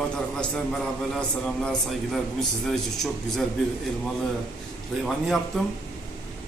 Evet arkadaşlar merhabalar, selamlar, saygılar. Bugün sizler için çok güzel bir elmalı reyvani yaptım.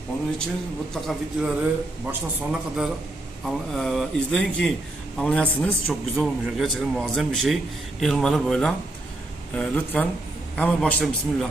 Onun için mutlaka videoları baştan sonuna kadar e, izleyin ki anlayasınız. Çok güzel olmuş. Gerçekten muazzam bir şey. Elmalı böyle. E, lütfen hemen başlayalım. Bismillah.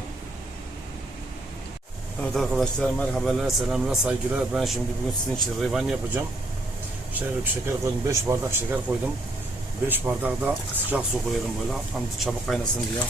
Evet arkadaşlar merhabalar, selamlar, saygılar. Ben şimdi bugün sizin için reyvani yapacağım. Şöyle bir şeker koydum. 5 bardak şeker koydum. 5 bardak da sıcak su koyuyorum böyle. Hani çabuk kaynasın diye.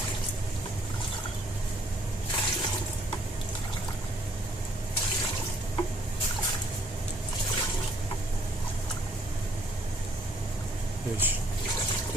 Beş.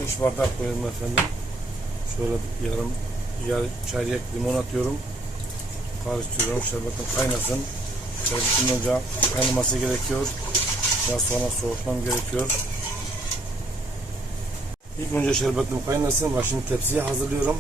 Beş bardak koyuyorum efendim. Şöyle yarım yarı çayrek limon atıyorum. Karıştırıyorum. Şerbetin kaynasın. Şerbetin önce kaynaması gerekiyor. Daha sonra soğutmam gerekiyor. İlk önce şerbetim kaynasın. Ben şimdi tepsiye hazırlıyorum.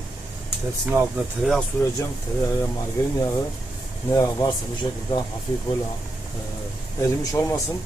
Tepsinin altına tereyağı süreceğim. Tereyağı, margarin yağı, ne yağı varsa bu şekilde hafif böyle e, erimiş olmasın.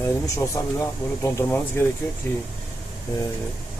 E, erimiş olsa bile böyle dondurmanız gerekiyor ki e,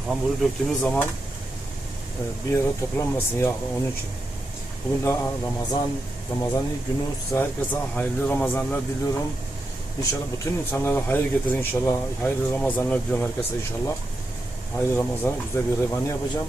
hamuru döktüğünüz zaman e, bir yere toplanmasın yağ onun için. Bugün de Ramazan, Ramazan ilk günü size herkese hayırlı Ramazanlar diliyorum. İnşallah bütün insanlara hayır getirin inşallah. Hayırlı Ramazanlar diliyorum herkese inşallah. Hayırlı Ramazan güzel bir revani yapacağım.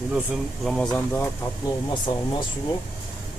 Biliyorsun Ramazan'da tatlı olmazsa olmaz şu bu.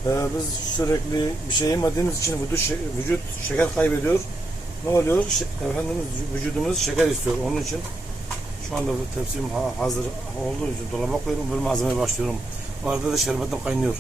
Ee, biz sürekli bir şey yemediğimiz için vücut, vücut şeker kaybediyor. Ne oluyor? Şe- Efendimiz vücudumuz şeker istiyor. Onun için şu anda bu tepsim ha- hazır olduğu için dolaba koyuyorum. Böyle malzemeye başlıyorum. O arada da şerbetim kaynıyor.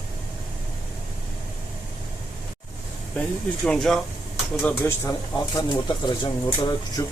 Ben ilk önce şurada 5 tane 6 tane yumurta kıracağım. Yumurtalar küçük.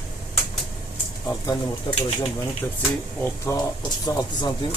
6 tane yumurta kıracağım. Benim tepsi orta 36 santim.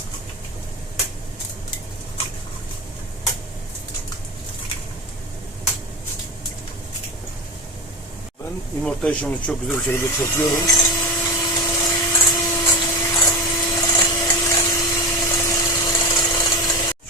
Ben yumurta işimi çok güzel bir şekilde çekiyorum.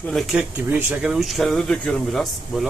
Şöyle kek gibi şekeri üç kere de döküyorum biraz böyle.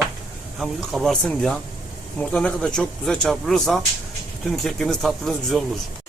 Hem kabarsın diye. Yumurta ne kadar çok güzel çarpılırsa bütün kekiniz tatlınız güzel olur.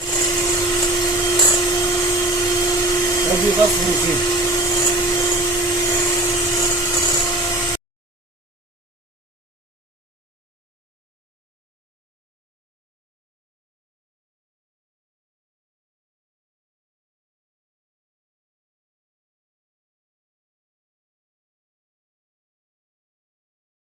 Ben bir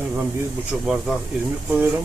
Evet ben bir buçuk bardak irmik koyuyorum.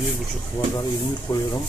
Bir buçuk bardak irmik koyuyorum.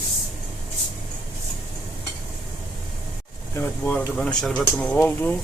Evet bu arada benim şerbetim oldu.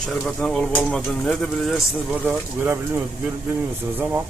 Şerbetin olup olmadığını nerede bileceksiniz? Burada görebiliyor, gör- bilmiyorsunuz ama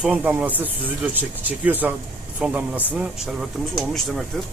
son damlası süzülüyor, çek, çekiyorsa son damlasını şerbetimiz olmuş demektir.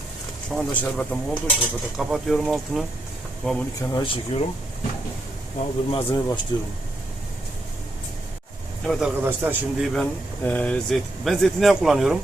Şu anda şerbetim oldu. Şerbeti kapatıyorum altını. Ama bunu kenara çekiyorum. Ama bir başlıyorum. Evet arkadaşlar şimdi ben e, zeyt, ben zeytinyağı kullanıyorum.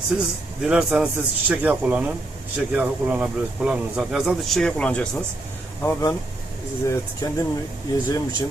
Siz dilerseniz siz çiçek yağı kullanın. Çiçek yağı kullanabilir, kullanın zaten. Zaten çiçek yağı kullanacaksınız. Ama ben e, kendim yiyeceğim için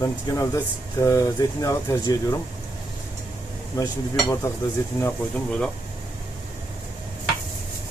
ben genelde e, zeytinyağı tercih ediyorum. Ben şimdi bir bardak da zeytinyağı koydum böyle.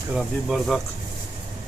Şöyle bir bardak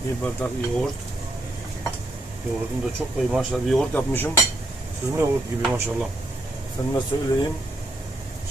bir bardak yoğurt. Yoğurdum da çok koyu maşallah. Bir yoğurt yapmışım. Süzme yoğurt gibi maşallah. Efendime söyleyeyim.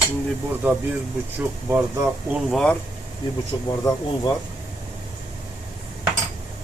Şimdi burada bir buçuk bardak un var. Bir buçuk bardak un var.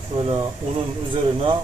Şöyle unun üzerine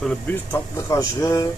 şöyle bir tatlı kaşığı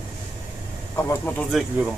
kabartma tozu ekliyorum.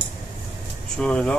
Şöyle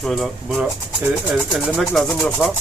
şöyle böyle el, el- ellemek lazım yoksa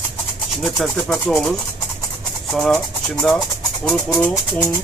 içinde pelte pelte olur. Sonra içinde kuru kuru un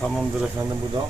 tamamdır efendim bu da.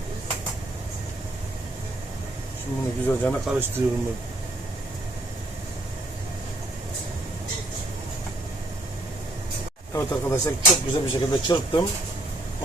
Şimdi bunu güzelce karıştırıyorum ben. Evet arkadaşlar çok güzel bir şekilde çırptım.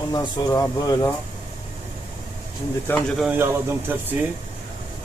Ondan sonra böyle şimdi önceden yağladığım tepsiyi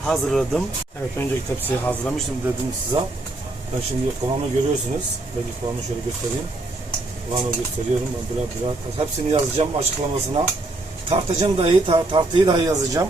hazırladım. Evet önceki tepsiyi hazırlamıştım dedim size. Ben şimdi kıvamını görüyorsunuz. Belki kıvamını şöyle göstereyim. Kıvamını gösteriyorum. Biraz biraz hepsini yazacağım açıklamasına. Tartacağım dahi, tar- tartıyı dahi yazacağım.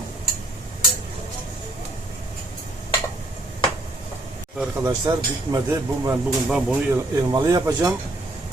Arkadaşlar bitmedi. Bu ben bugün ben bunu el- elmalı yapacağım.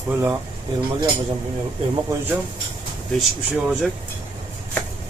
Böyle elmalı yapacağım. Bunu el- elma koyacağım. Değişik bir şey olacak.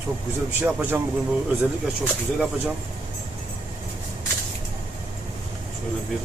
Çok güzel bir şey yapacağım bugün bu özellikle çok güzel yapacağım. Şöyle bir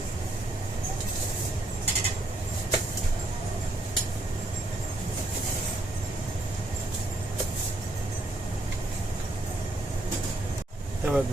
Evet.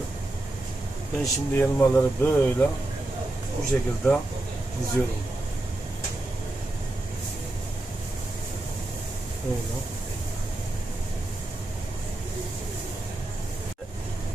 Ben şimdi elmaları böyle bu şekilde diziyorum. Böyle.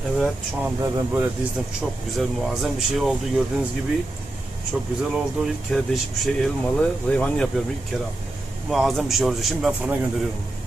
Evet şu anda ben böyle dizdim. Çok güzel muazzam bir şey oldu gördüğünüz gibi. Çok güzel oldu. İlk kere değişik bir şey elmalı reyhan yapıyorum ilk kere. Muazzam bir şey olacak. Şimdi ben fırına gönderiyorum.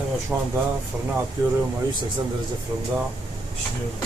Evet şu anda fırına atıyorum. 180 derece fırında pişiriyorum.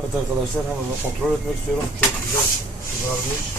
Evet arkadaşlar hemen kontrol etmek istiyorum. Çok güzel kızarmış.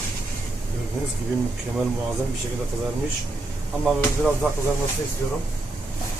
Gördüğünüz gibi mükemmel muazzam bir şekilde kızarmış. Ama biraz daha kızarmasını istiyorum.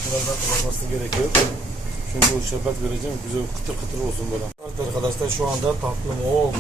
Biraz daha kızarması gerekiyor. O şerbet vereceğim. Güzel kıtır kıtır olsun böyle. Evet arkadaşlar şu anda tatlım oldu.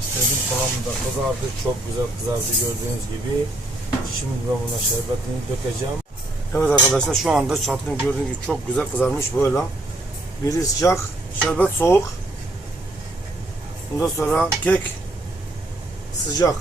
İstediğim kıvamda kızardı. Çok güzel kızardı gördüğünüz gibi. Şimdi ben buna şerbetini dökeceğim. Evet arkadaşlar şu anda tatlım gördüğünüz gibi çok güzel kızarmış böyle. Biri sıcak, şerbet soğuk. Ondan sonra kek sıcak.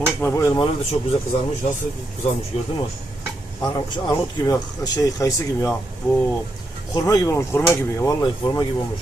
Unutma bu elmalı da çok güzel kızarmış. Nasıl kızarmış gördün mü? Ar- Armut gibi şey kayısı gibi ya. Bu kurma gibi olmuş, kurma gibi. Vallahi kurma gibi olmuş.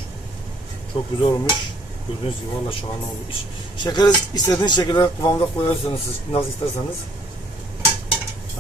Çok güzel olmuş. Gördüğünüz gibi vallahi şahane olmuş. Şekeri istediğiniz şekilde kıvamda koyarsanız siz nasıl isterseniz.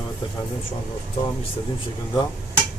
Evet efendim şu anda tam istediğim şekilde.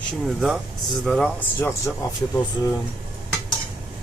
Şimdi de sizlere sıcak sıcak afiyet olsun.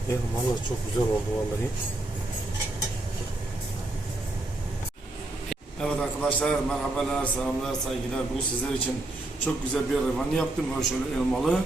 Elmalı çok güzel oldu vallahi. Evet arkadaşlar merhabalar, selamlar, saygılar. Bugün sizler için çok güzel bir revani yaptım. Şöyle elmalı.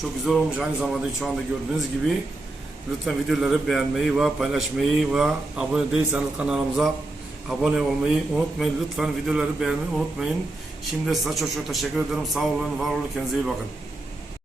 Çok güzel olmuş. Aynı zamanda şu anda gördüğünüz gibi lütfen videoları beğenmeyi ve paylaşmayı ve abone değilseniz kanalımıza abone olmayı unutmayın. Lütfen videoları beğenmeyi unutmayın. Şimdi size çok çok teşekkür ederim. Sağ olun, var olun. Kendinize iyi bakın.